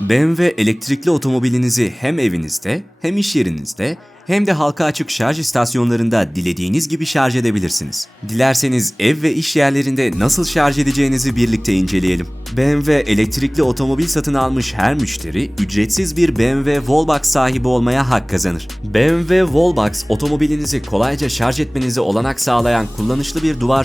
BMW elektrikli otomobilinizi hem evinizde hem iş yerinizde hem de halka açık şarj istasyonlarında dilediğiniz gibi şarj edebilirsiniz. Dilerseniz ev ve iş yerlerinde nasıl şarj edeceğinizi birlikte inceleyelim. BMW elektrikli otomobil satın almış her müşteri ücretsiz bir BMW Wallbox sahibi olmaya hak kazanır. BMW Wallbox otomobilinizi kolayca şarj etmenize olanak sağlayan kullanışlı bir duvar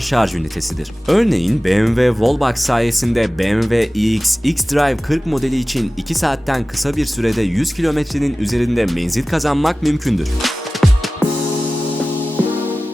şarj ünitesidir. Örneğin BMW Wallbox sayesinde BMW iX X-Drive 40 modeli için 2 saatten kısa bir sürede 100 kilometrenin üzerinde menzil kazanmak mümkündür.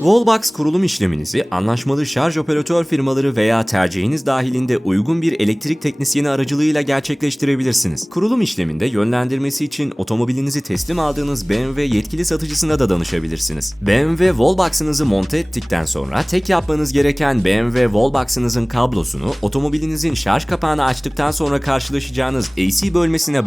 Wallbox kurulum işleminizi anlaşmalı şarj operatör firmaları veya tercihiniz dahilinde uygun bir elektrik teknisyeni aracılığıyla gerçekleştirebilirsiniz. Kurulum işleminde yönlendirmesi için otomobilinizi teslim aldığınız BMW yetkili satıcısına da danışabilirsiniz. BMW Wallbox'ınızı monte ettikten sonra tek yapmanız gereken BMW Wallbox'ınızın kablosunu otomobilinizin şarj kapağını açtıktan sonra karşılaşacağınız AC bölmesine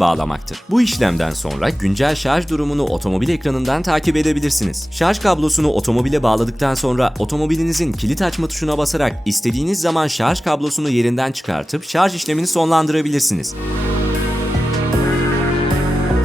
bağlamaktır. Bu işlemden sonra güncel şarj durumunu otomobil ekranından takip edebilirsiniz. Şarj kablosunu otomobile bağladıktan sonra otomobilinizin kilit açma tuşuna basarak istediğiniz zaman şarj kablosunu yerinden çıkartıp şarj işlemini sonlandırabilirsiniz.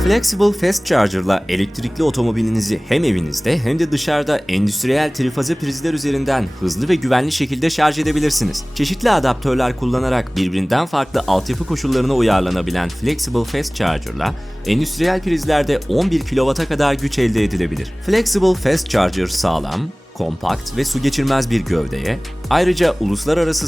Flexible Fast Charger'la elektrikli otomobilinizi hem evinizde hem de dışarıda endüstriyel trifaze prizler üzerinden hızlı ve güvenli şekilde şarj edebilirsiniz. Çeşitli adaptörler kullanarak birbirinden farklı altyapı koşullarına uyarlanabilen Flexible Fast Charger'la endüstriyel prizlerde 11 kW'a kadar güç elde edilebilir. Flexible Fast Charger sağlam, kompakt ve su geçirmez bir gövdeye, ayrıca uluslararası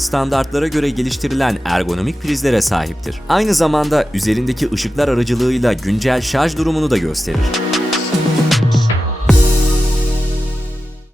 standartlara göre geliştirilen ergonomik prizlere sahiptir. Aynı zamanda üzerindeki ışıklar aracılığıyla güncel şarj durumunu da gösterir.